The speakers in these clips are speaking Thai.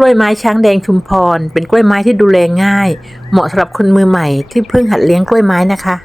กล้วยไม้ช้างแดงชุมพร เป็นกล้วยไม้ที่ดูแลง่าย เหมาะสำหรับคนมือใหม่ที่เพิ่งหัดเลี้ยงกล้วยไม้นะคะ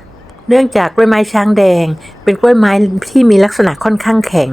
เนื่องจากกล้วยไม้ช้างแดง เป็นกล้วยไม้ที่มีลักษณะค่อนข้างแข็ง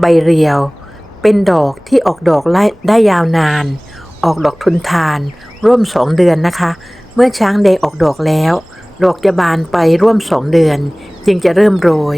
ใบเรียว เป็นดอกที่ออกดอกไล่ได้ยาวนาน ออกดอกทนทาน ร่วม2เดือนนะคะ เมื่อช้างแดงออกดอกแล้ว ดอกจะบานไปร่วม2เดือน จึงจะเริ่มโรย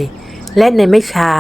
และในไม่ช้า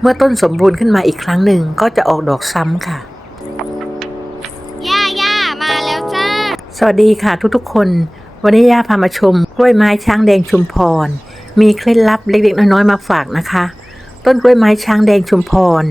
เมื่อต้นสมบูรณ์ขึ้นมาอีกครั้งหนึ่งก็จะออกดอกซ้ำค่ะ วัสดีค่ะทุกๆ คน วันนี้ย่าพามาชมกล้วยไม้ช้างแดงชุมพร มีเคล็ดลับเล็กๆ น้อยๆ มาฝากนะคะ ต้นกล้วยไม้ช้างแดงชุมพร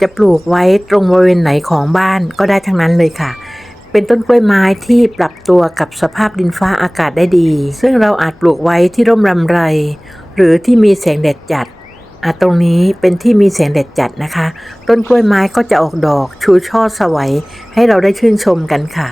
จะปลูกไว้ตรงบริเวณไหนของบ้านก็ได้ทั้งนั้นเลยค่ะ เป็นต้นกล้วยไม้ที่ปรับตัวกับสภาพดินฟ้าอากาศได้ดี ซึ่งเราอาจปลูกไว้ที่ร่มรำไร หรือที่มีแสงแดดจัดอะตรงนี้เป็นที่มีแสงแดดจัดนะคะ ต้นกล้วยไม้ก็จะออกดอกชูช่อสวัยให้เราได้ชื่นชมกันค่ะ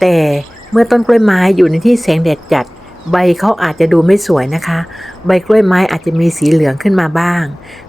แต่ เมื่อต้นกล้วยไม้อยู่ในที่แสงแดดจัด ใบเขาอาจจะดูไม่สวยนะคะ ใบกล้วยไม้อาจจะมีสีเหลืองขึ้นมาบ้าง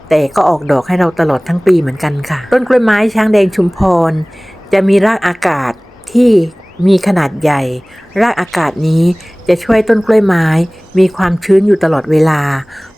แต่ก็ออกดอกให้เราตลอดทั้งปีเหมือนกันค่ะ ต้นกล้วยไม้ช้างแดงชุมพร จะมีรากอากาศที่มีขนาดใหญ่ รากอากาศนี้จะช่วยต้นกล้วยไม้ มีความชื้นอยู่ตลอดเวลา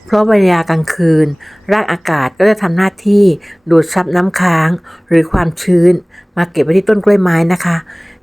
เพราะเวลากลางคืน รากอากาศก็จะทำหน้าที่ดูดซับน้ำค้าง หรือความชื้น มาเก็บไว้ที่ต้นกล้วยไม้นะคะ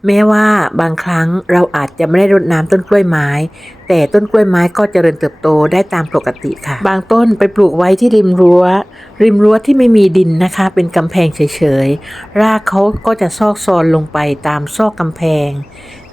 แม้ว่าบางครั้งเราอาจจะไม่ได้รดน้ำต้นกล้วยไม้ แต่ต้นกล้วยไม้ก็เจริญเติบโตได้ตามปกติค่ะ บางต้นไปปลูกไว้ที่ริมรั้ว ริมรั้วที่ไม่มีดินนะคะ เป็นกำแพงเฉยๆ รากเขาก็จะซอกซอนลงไปตามซอกกำแพง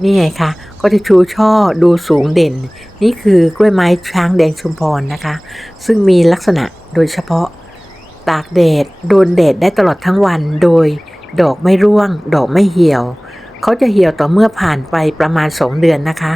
นี่ไงคะก็จะชูช่อดูสูงเด่น นี่คือกล้วยไม้ช้างแดงชุมพรนะคะ ซึ่งมีลักษณะโดยเฉพาะตากแดด โดนแดดได้ตลอดทั้งวันโดย ดอกไม่ร่วง ดอกไม่เหี่ยว เขาจะเหี่ยวต่อเมื่อผ่านไปประมาณ2เดือนนะคะ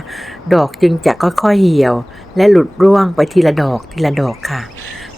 ดอกจึงจะค่อยๆเหี่ยว และหลุดร่วงไปทีละดอกทีละดอกค่ะ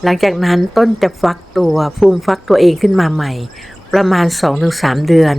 หลังจากนั้นต้นจะฟักตัวฟูมฟักตัวเองขึ้นมาใหม่ ประมาณ 2-3 เดือน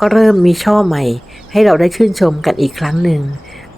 ก็เริ่มมีช่อใหม่ ให้เราได้ชื่นชมกันอีกครั้งหนึ่ง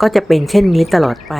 ก็จะเป็นเช่นนี้ตลอดไป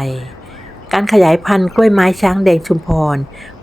การขยายพันธุ์กล้วยไม้ช้างแดงชุมพร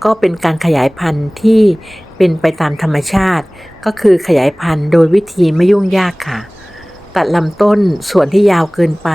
ก็เป็นการขยายพันธุ์ที่ เป็นไปตามธรรมชาติ ก็คือขยายพันธุ์โดยวิธีไม่ยุ่งยากค่ะ ตัดลำต้นส่วนที่ยาวเกินไป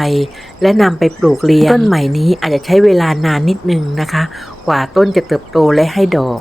และนำไปปลูกเลี้ยงต้นใหม่นี้อาจจะใช้เวลานานนิดนึงนะคะ กว่าต้นจะเติบโตและให้ดอก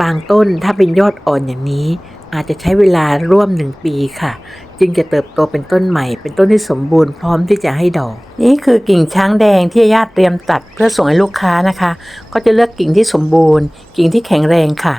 บางต้นถ้าเป็นยอดอ่อนอย่างนี้อาจจะใช้เวลาร่วมหนึ่งปีค่ะ จึงจะเติบโตเป็นต้นใหม่ เป็นต้นที่สมบูรณ์พร้อมที่จะให้ดอก นี่คือกิ่งช้างแดงที่ญาติเตรียมตัดเพื่อส่งให้ลูกค้านะคะ ก็จะเลือกกิ่งที่สมบูรณ์ กิ่งที่แข็งแรงค่ะ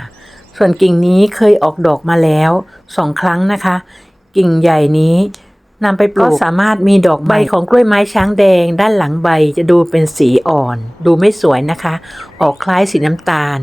ส่วนกิ่งนี้เคยออกดอกมาแล้วสองครั้งนะคะ กิ่งใหญ่นี้นำไปปลูกก็สามารถมีดอกใบของกล้วยไม้ช้างแดง ด้านหลังใบจะดูเป็นสีอ่อน ดูไม่สวยนะคะ ออกคล้ายสีน้ำตาล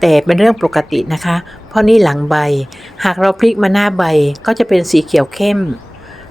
แต่เป็นเรื่องปกตินะคะ เพราะนี่หลังใบ หากเราพลิกมาหน้าใบก็จะเป็นสีเขียวเข้ม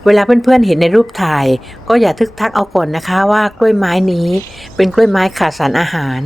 เวลาเพื่อนๆเห็นในรูปถ่าย ก็อย่าทึกทักเอาก่อนนะคะว่ากล้วยไม้นี้เป็นกล้วยไม้ขาดสารอาหาร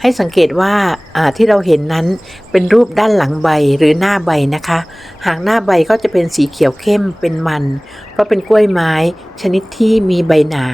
ให้สังเกตว่าอ่าที่เราเห็นนั้นเป็นรูปด้านหลังใบหรือหน้าใบนะคะ หากหน้าใบก็จะเป็นสีเขียวเข้มเป็นมัน เพราะเป็นกล้วยไม้ ชนิดที่มีใบหนา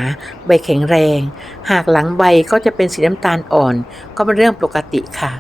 ใบแข็งแรง หากหลังใบก็จะเป็นสีน้ำตาลอ่อน ก็เป็นเรื่องปกติค่ะ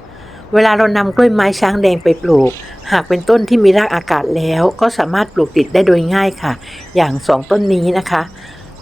เวลาเรานำกล้วยไม้ช้างแดงไปปลูก หากเป็นต้นที่มีรากอากาศแล้ว ก็สามารถปลูกติดได้โดยง่ายค่ะ อย่างสองต้นนี้นะคะ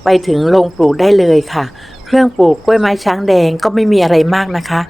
ไปถึงลงปลูกได้เลยค่ะ เครื่องปลูกกล้วยไม้ช้างแดงก็ไม่มีอะไรมากนะคะ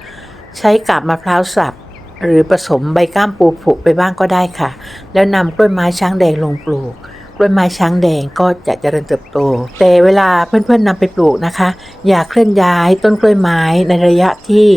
ใช้กาบมะพร้าวสับหรือผสมใบก้ามปูผุไปบ้างก็ได้ค่ะ แล้วนำกล้วยไม้ช้างแดงลงปลูก กล้วยไม้ช้างแดงก็จะเจริญเติบโต แต่เวลาเพื่อนๆนำไปปลูกนะคะ อย่าเคลื่อนย้ายต้นกล้วยไม้ในระยะที่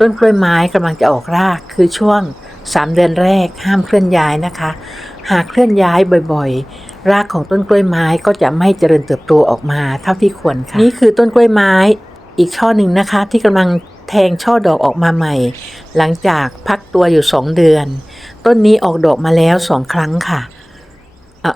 ต้นกล้วยไม้กำลังจะออกรากคือช่วง 3 เดือนแรกห้ามเคลื่อนย้ายนะคะ หากเคลื่อนย้ายบ่อยๆ รากของต้นกล้วยไม้ก็จะไม่เจริญเติบโตออกมาเท่าที่ควรค่ะนี่คือต้นกล้วยไม้อีกช่อหนึ่งนะคะ ที่กำลังแทงช่อดอกออกมาใหม่ หลังจากพักตัวอยู่ 2 เดือน ต้นนี้ออกดอกมาแล้ว2ครั้งค่ะ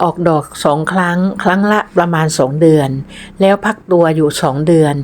ออกดอกสองครั้ง ครั้งละประมาณ 2 เดือน แล้วพักตัวอยู่ 2 เดือน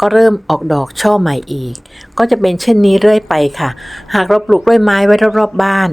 ก็เริ่มออกดอกช่อใหม่อีก ก็จะเป็นเช่นนี้เรื่อยไปค่ะ หากเราปลูกกล้วยไม้ไว้รอบๆบ้าน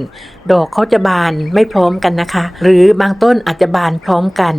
ดอกเขาจะบานไม่พร้อมกันนะคะ หรือบางต้นอาจจะบานพร้อมกัน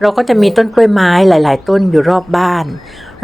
เราก็จะมีต้นกล้วยไม้หลาย ๆ ต้นอยู่รอบบ้าน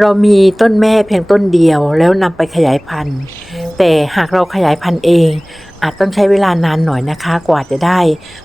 เรามีต้นแม่เพียงต้นเดียวแล้วนำไปขยายพันธุ์ แต่หากเราขยายพันธุ์เอง อาจต้องใช้เวลานานหน่อยนะคะ กว่าจะได้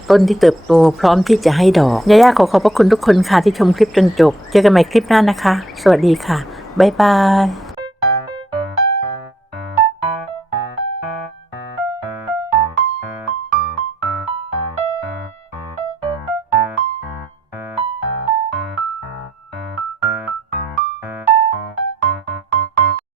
ต้นที่เติบโตพร้อมที่จะให้ดอกย่าๆขอขอบพระคุณทุกคนค่ะที่ชมคลิปจนจบ เจอกันใหม่คลิปหน้านะคะ สวัสดีค่ะบ๊ายบาย